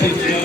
kişi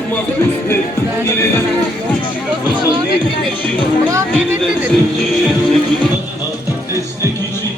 Durmak hep ileri Masal yetişir Yeniden seçilir seçilir Kadına destek için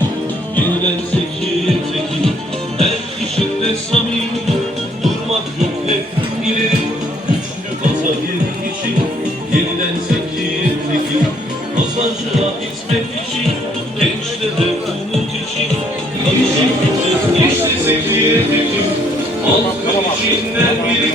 kişi Güçlü yeri için Yeniden seçilir seçilir Pazarcığa hizmet için Sevgiye tekim Halkın içinden biri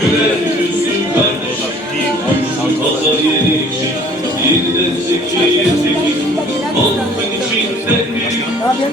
Güler yüzlü kardeş Güçlü pazar yeri için Yeniden seçilir tekim Halkın içinden biri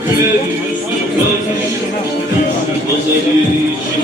Güler yüzlü kardeş Güçlü pazar yeri için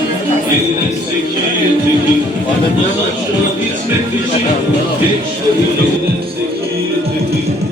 Yeniden seçilir tekim Pazarcığa hizmet için Gençlere yeniden seçilir tekim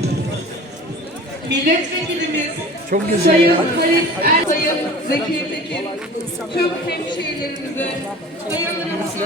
Milletvekilimiz Sayın Halit Er, Sayın Zeki Tekin, tüm hemşehrilerimize hayırlarımızı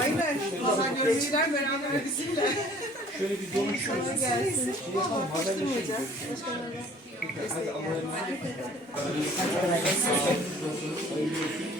Aynen. Valla gözlüler beraber bizimle. Şöyle bir doluşuyoruz. gelsin.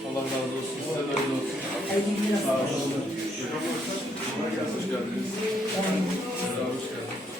Allah razı olsun. De öyle olsun. Sağ olun. Hoş geldiniz. Hoş geldiniz.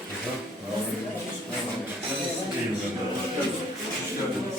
İyiyim ben de. Hoş geldiniz.